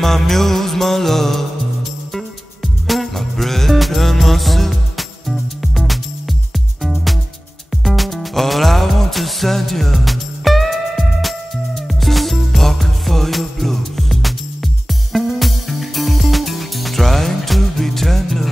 my muse, my love, my bread and my soup. All I want to send you is just a pocket for your blues. Trying to be tender,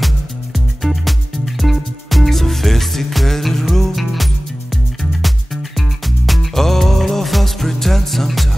sophisticated rules. All of us pretend sometimes.